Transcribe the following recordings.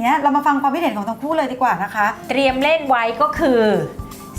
อย่างเงี้ยเรามาฟังความคิดเห็นของทั้งคู่เลยดีกว่านะคะ เตรียมเล่นไว้ก็คือ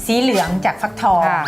สีเหลืองจากฟักทอง ค่ะ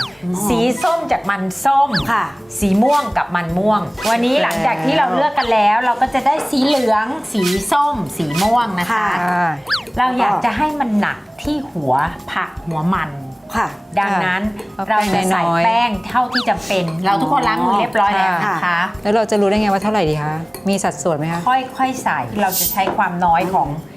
สีส้มจากมันส้มค่ะ สีม่วงกับมันม่วง วันนี้หลังจากที่เราเลือกกันแล้ว เราก็จะได้สีเหลือง สีส้ม สีม่วงนะคะ ค่ะอ่าเราอยากจะให้มันหนักที่หัวผักหัวมัน ค่ะ ดังนั้นเอาเราแป้งจะใส่น้อยๆแป้งเท่าที่จำเป็น เราทุกคนล้างมือเรียบร้อยแล้วนะค่ะคะ แล้วเราจะรู้ได้ไงว่าเท่าไหร่ดีคะ มีสัดส่วนไหมคะ ค่อยๆใส่ เราจะใช้ความน้อยของ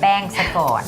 แป้งซะก่อน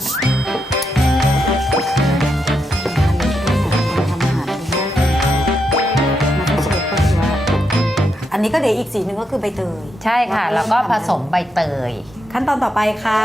อันนี้ก็เดี๋ยวอีกสีหนึ่งก็คือใบเตยใช่ค่ะ แล้วก็ผสมใบเตย ขั้นตอนต่อไปค่ะ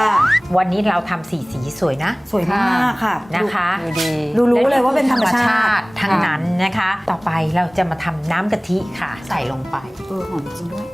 วันนี้เราทำสีสีสวยนะ สวยมากค่ะนะคะดูดีดูรู้เลยว่าเป็นธรรมชาติทั้งนั้นนะคะ ต่อไปเราจะมาทำน้ำกะทิค่ะ ใส่ลงไปเออหอมจริงด้วย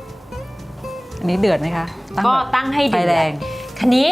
อันนี้เดือดไหมคะตั้งก็แบบตั้งให้เดืไฟอแรดงคันนี้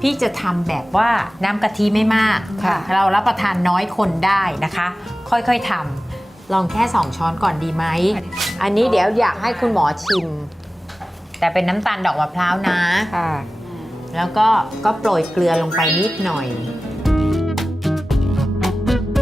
พี่จะทำแบบว่าน้ำกะทิไม่มากค่ะ เรารับประทานน้อยคนได้นะคะ ค่อยๆทำลองแค่ 2 ช้อนก่อนดีไหม อันนี้เดี๋ยวอยากให้คุณหมอชิม แต่เป็นน้ำตาลดอกมะพร้าวนะ ค่ะ แล้วก็ก็โปรยเกลือลงไปนิดหน่อย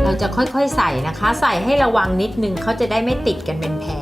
เราจะค่อยๆใส่นะคะ ใส่ให้ระวังนิดนึงเขาจะได้ไม่ติดกันเป็นแพร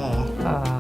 เอ่อ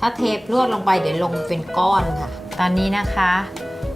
ถ้าเทพรวดลงไปเดี๋ยวลงเป็นก้อนค่ะ ตอนนี้นะคะ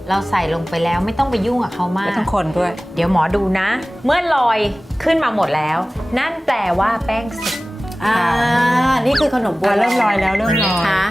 เราใส่ลงไปแล้วไม่ต้องไปยุ่งกับเขามาไม่กต้องคนด้วย เดี๋ยวหมอดูนะ เมื่อลอยขึ้นมาหมดแล้ว นั่นแปลว่าแป้งสุก อ่า นี่คือขนมบัวอ่าเริ่มลอยแล้วเริ่มลอยนะคะ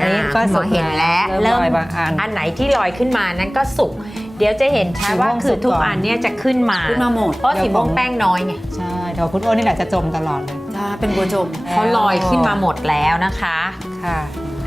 อันนี้ก็คุณหมอเห็นแล้วเริ่มลอยบางอัน อันไหนที่ลอยขึ้นมานั้นก็สุก เดี๋ยวจะเห็นชัดว่าสีม่วงคือทุกสุกก่อน อันเนี้ยจะขึ้นมา ขึ้นมาหมด เพราะสีม่วงแป้งน้อยไงใช่เดี๋ยวคุณโอ้นนี่แหละจะจมตลอดเลยจ้าเป็นบัวจมเขาลอยขึ้นมาหมดแล้วนะคะ ค่ะ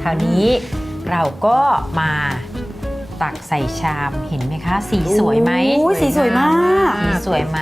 คราวนี้เราก็มา ตักใส่ชามเห็นไหมคะ สีสวยไหมโอ้ยสีสวยมาก สีสวยไหม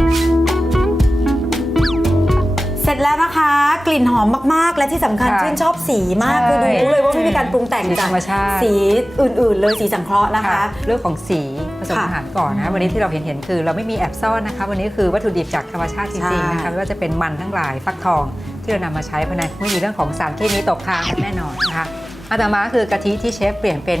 เสร็จแล้วนะคะ กลิ่นหอมมากๆ และที่สำคัญค่ะชื่นชอบสีมากใช่คือดูรู้เลยว่าไม่มีการปรุงแต่งสีจากธรรมชาติ สีอื่นๆ เลยสีสังเคราะห์นะคะ เรื่องของสีผสมค่ะอาหารก่อนนะวันนี้ที่เราเห็นเห็นๆคือ เราไม่มีแอบซ่อนนะคะ วันนี้คือวัตถุดิบจากธรรมชาติจริงๆนะใช่คะไม่ว่าจะเป็นมันทั้งหลายฟักทองที่เรานำมาใช้ภายในไม่มีเรื่องของสารเคมีตกค้างแน่นอนนะคะ อันต่อมาคือกะทิที่เชฟเปลี่ยนเป็น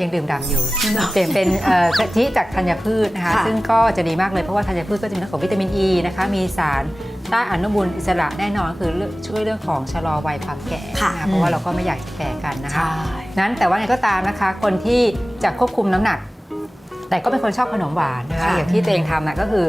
ยังดื่มด่ำอยู่ เปลี่ยนเป็นเอ่อกะทิจากธัญพืชนะคะค่ะซึ่งก็จะดีมากเลยเพราะว่าธัญพืชก็จะมีเรื่องของวิตามินอ e ีนะคะมีสารต้านอนุมูลอิสระแน่นอนคือช่วยเรื่องของชะลอวัยความแก่ค่ะนะคะเพราะว่าเราก็ไม่อยากแก่กันนะคะใช่นั้นแต่ว่าไงก็ตามนะคะ คนที่จะควบคุมน้ำหนัก แต่ก็เป็นคนชอบขนมหวานนะคะค่ะอย่างที่ตัวเองทำนะก็คือ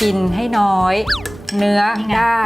กินให้น้อย เนื้อนี่ไงได้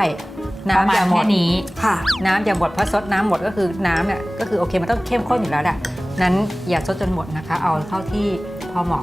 ประน้ำมาอย่าณหมแค่ดนี้ ค่ะ น้ำอย่าหมดเพราะซดน้ำหมดก็คือน้ำเนี่ยก็คือโอเคมันต้องเข้มข้นอยู่แล้วแหละนั้นอย่าซดจนหมดนะคะ เอาเท่าที่พอเหมาะ